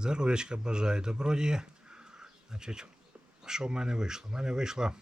Здоров'ячка бажаю, добродії. Значить, що в мене вийшло? В мене вийшло,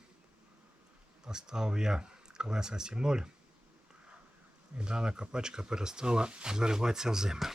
поставив я колеса 7.0 і дана копачка перестала зариватися в землю.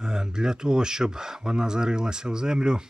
Е, Для того, щоб вона зарилася в землю,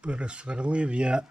пересверлив я.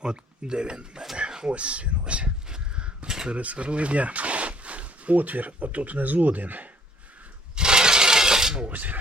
От де він в мене? Ось він ось. Пересверлив я отвір отут внизу один. Ну, ось він.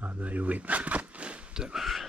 А, даю видно. Так.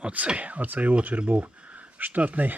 Оцей, оцей отвір був штатний.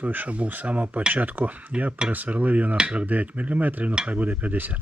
Той, що був з самого початку. Я пересверлив його на 49 мм, ну хай буде 50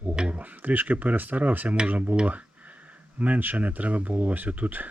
угору. Трішки перестарався, можна було менше, не треба було ось отут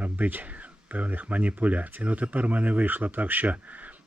робити певних маніпуляцій. Ну тепер в мене вийшло так, що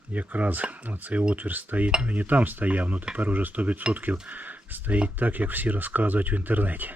якраз оцей отвір стоїть, він і там стояв, ну тепер уже 100% стоїть так, як всі розказують в інтернеті.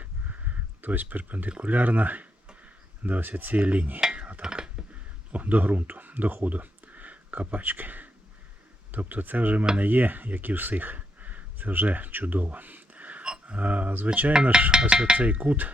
Тобто перпендикулярно до ось цієї лінії. Отак. О, до ґрунту, до ходу копачки. Тобто це вже в мене є, як і всіх. Це вже чудово. А, звичайно ж, ось оцей кут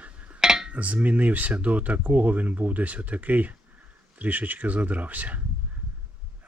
змінився до такого, він був десь отакий, трішечки задрався.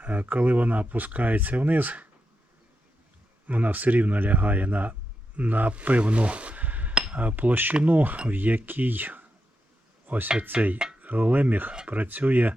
Е, Коли вона опускається вниз, вона все рівно лягає на, на певну е, площину, в якій ось цей леміг працює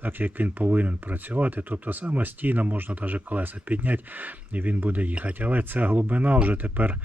так, як він повинен працювати. Тобто самостійно можна навіть колеса підняти і він буде їхати. Але ця глибина вже тепер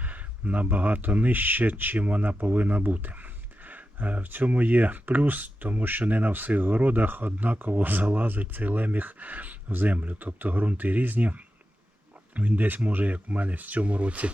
набагато нижче, чим вона повинна бути. Е, В цьому є плюс, тому що не на всіх городах однаково залазить цей леміг в землю. Тобто ґрунти різні. Він десь може, як в мене в цьому році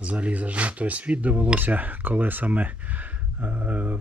заліз аж на той світ довелося колесами е,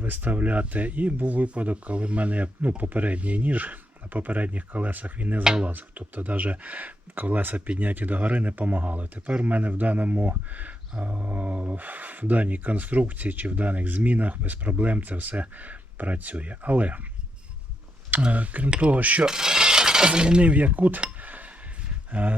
виставляти. І був випадок, коли в мене ну, попередній ніж на попередніх колесах він не залазив. Тобто навіть колеса підняті до гори не допомагали. Тепер в мене в даному е, в даній конструкції чи в даних змінах без проблем це все працює. Але е, крім того, що змінив я кут,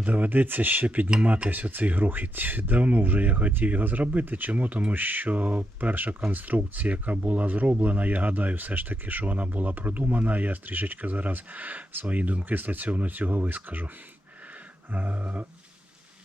доведеться ще підніматись оцей грухіт. Давно вже я хотів його зробити. Чому? Тому що перша конструкція, яка була зроблена, я гадаю, все ж таки, що вона була продумана. Я трішечки зараз свої думки стосовно цього вискажу.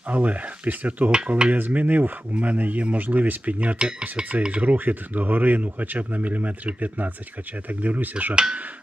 Але після того, коли я змінив, у мене є можливість підняти ось оцей грухіт до гори, ну хоча б на міліметрів 15. Хоча я так дивлюся, що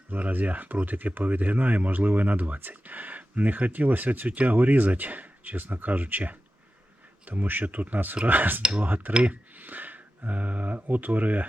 зараз я прутики повідгинаю, можливо, і на 20. Не хотілося цю тягу різати, чесно кажучи, тому що тут у нас раз, два, три е, отвори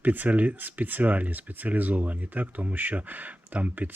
спеціалі, спеціальні, спеціалізовані, так? тому що там під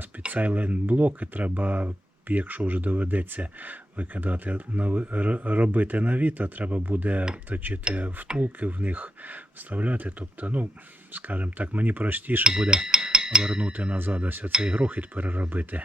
спеціальний блок і треба, якщо вже доведеться викидати, робити нові, то треба буде точити втулки в них вставляти. Тобто, ну, скажімо так, мені простіше буде вернути назад ось оцей грохіт переробити,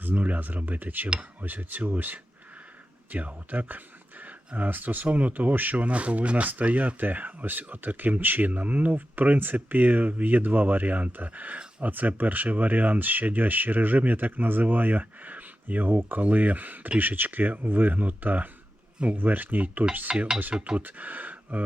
з нуля зробити, чим ось оцю ось тягу. Так? Стосовно того, що вона повинна стояти ось таким чином. Ну, в принципі, є два варіанти. Оце перший варіант щадящий режим, я так називаю його, коли трішечки вигнута ну, в верхній точці, ось отут е,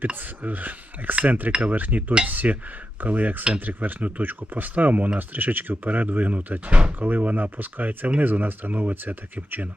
під, е, ексцентрика в верхній точці, коли ексцентрик верхню точку поставимо, у нас трішечки вперед вигнута тяга. Коли вона опускається вниз, вона становиться таким чином.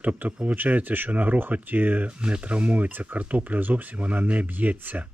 Тобто, виходить, що на грохоті не травмується картопля, зовсім вона не б'ється.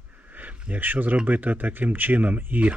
Якщо зробити таким чином і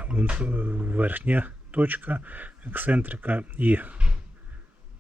верхня точка ексцентрика і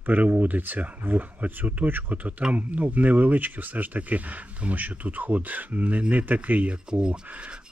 переводиться в оцю точку, то там ну, невеличкий все ж таки, тому що тут ход не, не такий, як у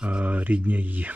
е, рідній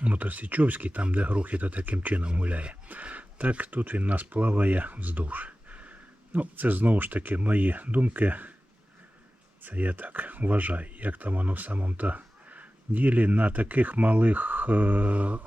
Мотосічовській, там де грохіт таким чином гуляє. Так тут він нас плаває вздовж. Ну, це знову ж таки мої думки. Це я так вважаю, як там воно в самому-то ділі. На таких малих е,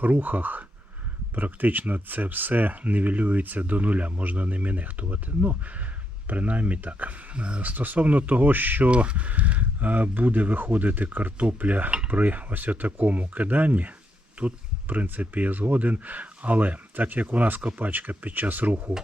рухах практично це все нівелюється до нуля, можна ними нехтувати. Ну, принаймні так. Е, Стосовно того, що е, буде виходити картопля при ось такому киданні, тут, в принципі, я згоден. Але так як у нас копачка під час руху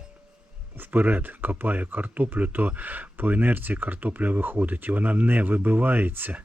вперед копає картоплю, то по інерції картопля виходить і вона не вибивається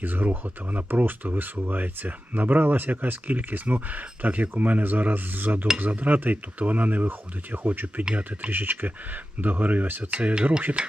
із грохота, вона просто висувається. Набралась якась кількість, ну так як у мене зараз задок задратий, тобто вона не виходить. Я хочу підняти трішечки догори ось оцей грохіт.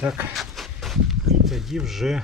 Так, і тоді вже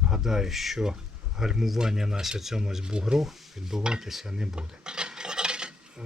гадаю, що гальмування на ось цьому ось бугру відбуватися не буде. Е,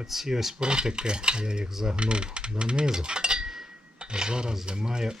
Оці ось прутики, я їх загнув донизу. Зараз маю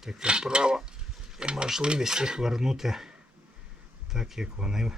таке право і можливість їх вернути так, як вони.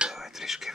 Давай трішки.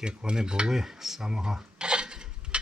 Як вони були з самого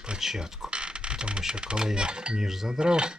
початку. Тому що коли я ніж задрав,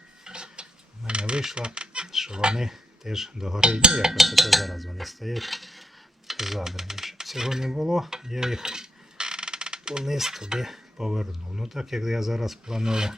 в мене вийшло, що вони теж догори. Ну, якось це зараз вони стоять задрані. Щоб цього не було, я їх вниз туди повернув. Ну так як я зараз планую.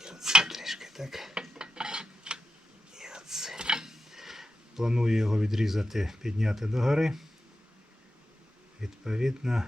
І оце трішки так. І оце. Планую його відрізати, підняти догори. Відповідно,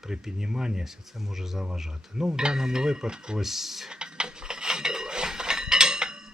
при підніманні це може заважати. Ну, в даному випадку ось.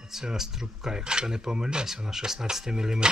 Оця ось трубка, якщо не помиляюсь, вона 16 мм.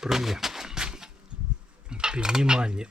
При підніманні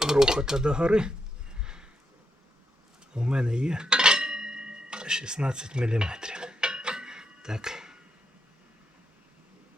грохота до гори у мене є 16 мм. Так.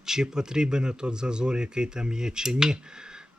Чи потрібен тот зазор, який там є, чи ні,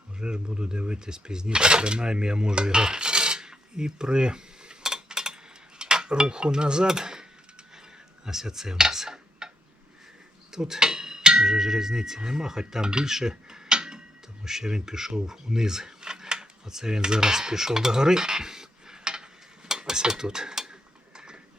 вже ж буду дивитись пізніше, принаймні я можу його і при руху назад. Ось це в нас. Тут вже ж різниці нема, хоч там більше, тому що він пішов униз. Оце він зараз пішов до гори. Ось тут.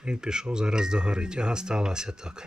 Він пішов зараз до гори. Тяга сталася так.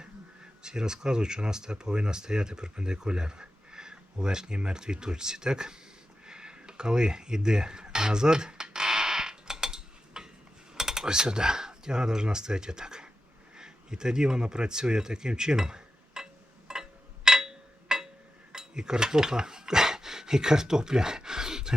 Всі розказують, що нас повинна стояти перпендикулярно у верхній мертвій точці. Так? Коли йде назад, ось сюди, тяга повинна стояти так. І тоді вона працює таким чином. І картопля, і картопля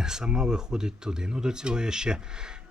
сама виходить туди. Ну до цього я ще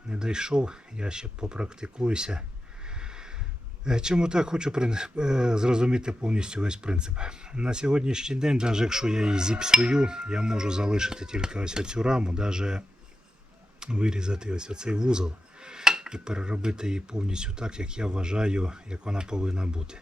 не дійшов, я ще попрактикуюся. Е, Чому так хочу е, зрозуміти повністю весь принцип. На сьогоднішній день, навіть якщо я її зіпсую, я можу залишити тільки ось оцю раму, навіть вирізати ось оцей вузол і переробити її повністю так, як я вважаю, як вона повинна бути.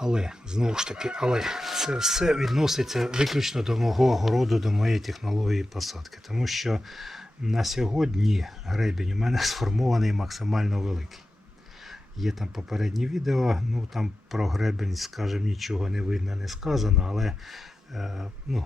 Але, знову ж таки, але це все відноситься виключно до мого огороду, до моєї технології посадки. Тому що на сьогодні гребінь у мене сформований максимально великий. Є там попередні відео, ну там про гребень, скажімо, нічого не видно, не сказано, але е, ну,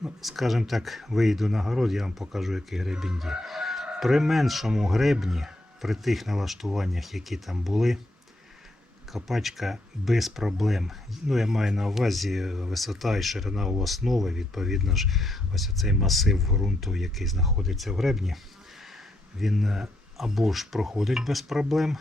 ну, скажімо так, вийду на город, я вам покажу, який гребінь є. При меншому гребні, при тих налаштуваннях, які там були, копачка без проблем. Ну, я маю на увазі висота і ширина у основи, відповідно ж, ось цей масив ґрунту, який знаходиться в гребні, він е, або ж проходить без проблем,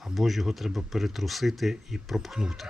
або ж його треба перетрусити і пропхнути.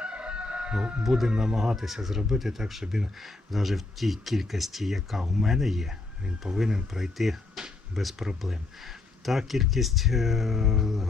Ну, будемо намагатися зробити так, щоб він навіть в тій кількості, яка у мене є, він повинен пройти без проблем. Та кількість е,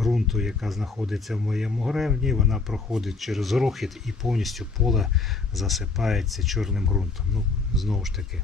ґрунту, яка знаходиться в моєму гребні, вона проходить через рухіт і повністю поле засипається чорним ґрунтом. Ну, знову ж таки,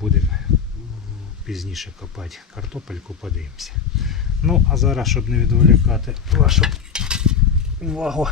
будемо пізніше копати картопельку, подивимося. Ну, а зараз, щоб не відволікати вашу увагу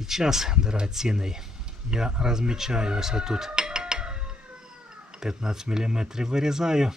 і час дорогоцінний, я розмічаю ось тут 15 мм вирізаю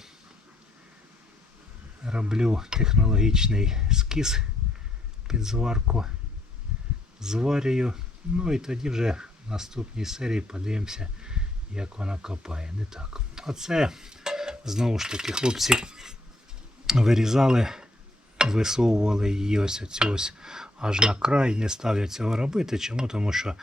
роблю технологічний скіз під зварку, зварюю, ну і тоді вже в наступній серії подивимося, як вона копає. Не так. Оце знову ж таки хлопці вирізали, висовували її ось оцю ось аж на край. Не став я цього робити. Чому? Тому що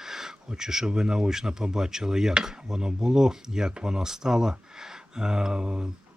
хочу, щоб ви наочно побачили, як воно було, як воно стало.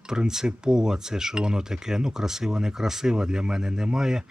Принципово це, що воно таке, ну, красиво, не красиво, для мене немає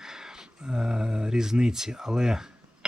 е, різниці, але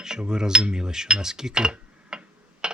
щоб ви розуміли, що наскільки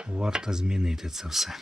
варто змінити це все.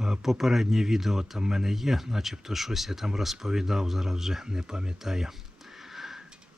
Е, Попереднє відео там в мене є, начебто щось я там розповідав, зараз вже не пам'ятаю.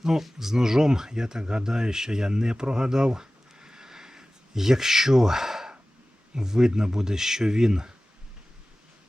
Ну, з ножом я так гадаю, що я не прогадав. Якщо видно буде, що він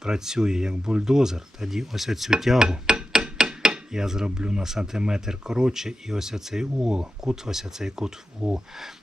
працює як бульдозер, тоді ось цю тягу я зроблю на сантиметр коротше, і ось оцей угол, кут, ось оцей кут, у,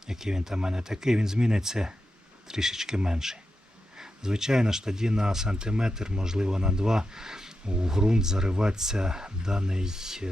який він там в мене такий, він зміниться трішечки менший. Звичайно ж, тоді на сантиметр, можливо на два, у ґрунт зариватися даний е,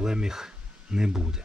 леміг не буде.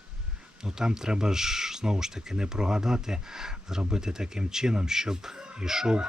Ну там треба ж знову ж таки не прогадати, зробити таким чином, щоб йшов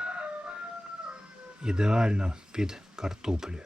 ідеально під картоплею.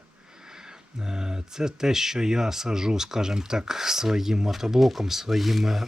Е, Це те, що я сажу, скажімо так, своїм мотоблоком, своїм е,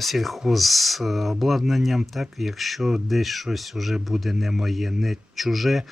сільхозобладнанням. Так, якщо десь щось вже буде не моє, не чуже,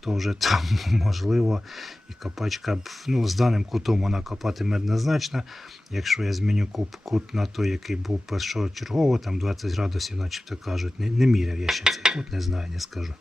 то вже там можливо і копачка ну, з даним кутом вона копатиме однозначно. Якщо я зміню кут на той, який був першочергово, там 20 градусів, начебто кажуть, не, не міряв я ще цей кут, не знаю, не скажу.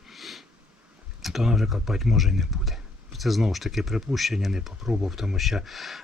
То вона вже копати може і не буде. Це знову ж таки припущення, не попробував, тому що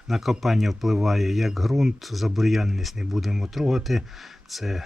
на копання впливає як ґрунт, забур'яненість не будемо трогати. Це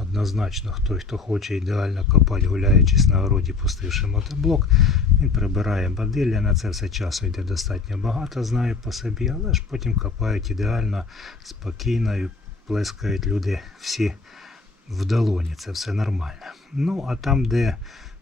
однозначно хто, хто хоче ідеально копати, гуляючись на городі, пустивши мотоблок, він прибирає бадилля, на це все часу йде достатньо багато, знаю по собі, але ж потім копають ідеально, спокійно і плескають люди всі в долоні, це все нормально. Ну, а там, де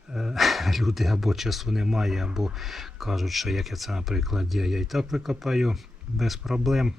люди або часу немає, або кажуть, що як я це, наприклад, я, і так викопаю без проблем.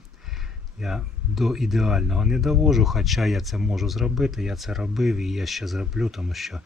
Я до ідеального не довожу, хоча я це можу зробити, я це робив і я ще зроблю, тому що е,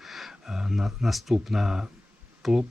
на, наступна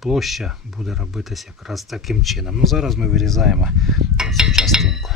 площа буде робитися якраз таким чином. Ну, зараз ми вирізаємо цю частинку.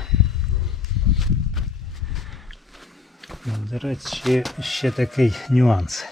До речі, ще такий нюанс.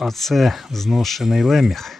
Оце зношений леміг.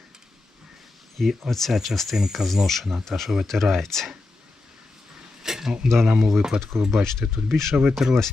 І оця частинка зношена, та що витирається. Ну, в даному випадку, ви бачите, тут більше витерлась,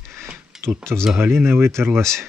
тут взагалі не витерлась,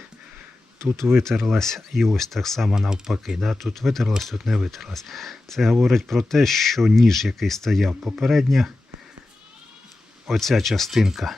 тут витерлась і ось так само навпаки. Да? Тут витерлась, тут не витерлась. Це говорить про те, що ніж, який стояв попередньо, оця частинка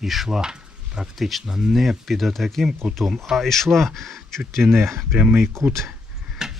йшла практично не під отаким кутом, а йшла чуть не прямий кут.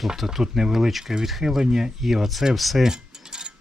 Тобто тут невеличке відхилення і оце все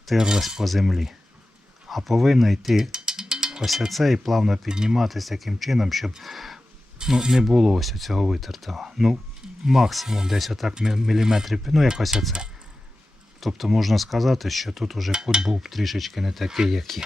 терлось по землі. А повинно йти ось оце і плавно підніматися таким чином, щоб ну, не було ось цього витертого. Ну, максимум десь отак міліметрів, ну якось оце. Тобто можна сказати, що тут уже кут був трішечки не такий, як є.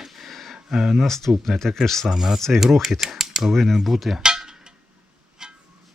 Е, наступне таке ж саме. Оцей грохіт повинен бути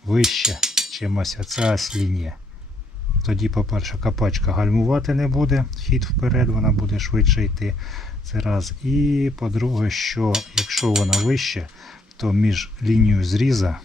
вище, чим ось оця ось лінія. Тоді, по-перше, копачка гальмувати не буде, хід вперед, вона буде швидше йти. Це раз. І по-друге, що якщо вона вище, то між лінією зріза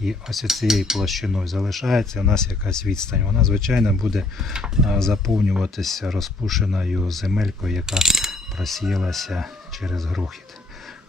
і ось цією площиною залишається у нас якась відстань. Вона, звичайно, буде заповнюватися розпушеною земелькою, яка просіялася через грохіт.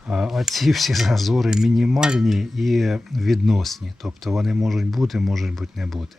Оці всі зазори мінімальні і відносні. Тобто вони можуть бути, можуть бути не бути.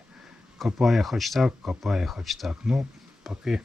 Копає хоч так, копає хоч так. Ну, поки.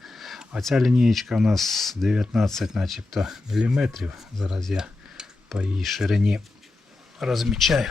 А ця лінієчка у нас 19 начебто міліметрів. Зараз я по її ширині розмічаю.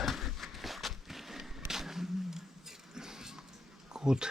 Кут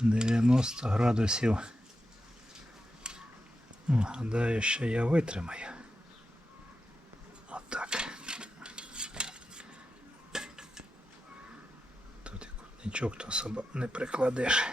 90 градусів. Гадаю, що я витримаю. Отак. Тут і то особо не прикладеш.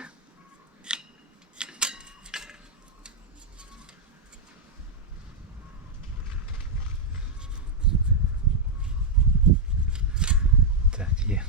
Так, є.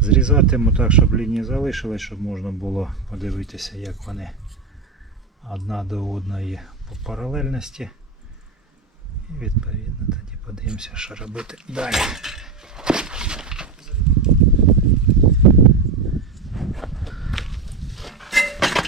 Зрізатиму так, щоб лінії залишились, щоб можна було подивитися, як вони одна до одної по паралельності. І відповідно тоді подивимося, що робити далі.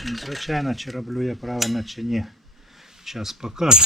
Звичайно, чи роблю я правильно, чи ні, Зараз покажу.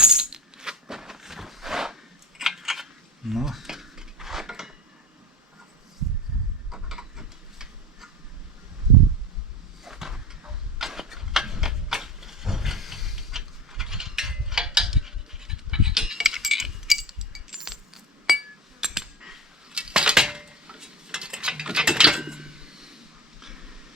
Ну,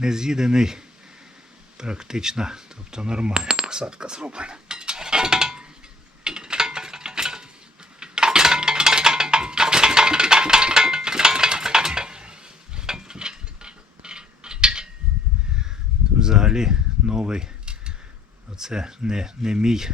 не з'їдений практично, тобто нормальна посадка зроблена. Тут взагалі новий, оце не, не мій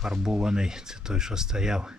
фарбований, це той, що стояв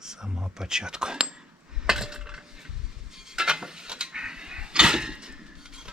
з самого початку.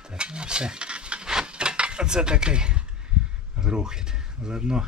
Так, ну все. Оце такий грохіт. Заодно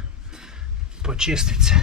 почиститься.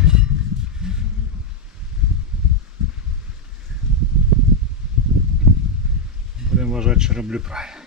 Будемо вважати, що роблю правильно.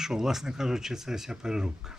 Що, власне кажучи, це вся переробка.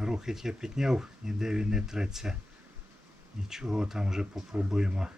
Рухить я підняв, ніде він не треться. Нічого там вже попробуємо,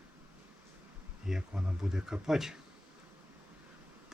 як воно буде копати.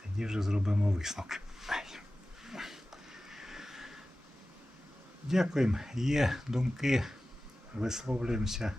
Тоді вже зробимо висновок. Ай. Дякуємо. Є думки, висловлюємося.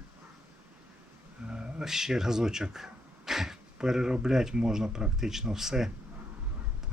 Е, Ще разочок переробляти можна практично все.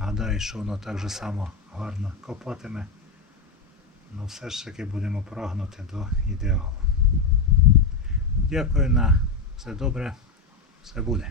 Гадаю, що воно так же само гарно копатиме. але все ж таки будемо прагнути до ідеалу. Дякую на все добре, все буде.